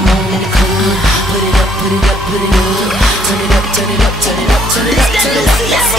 turn on in the club. Put it up, put it up, put it up. Turn it up, turn it up, turn it up, turn it up, turn it up. Let's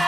go.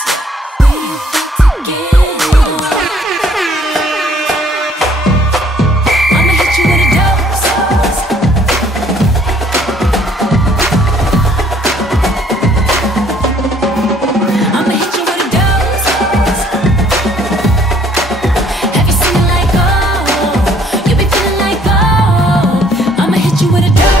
you with a dime.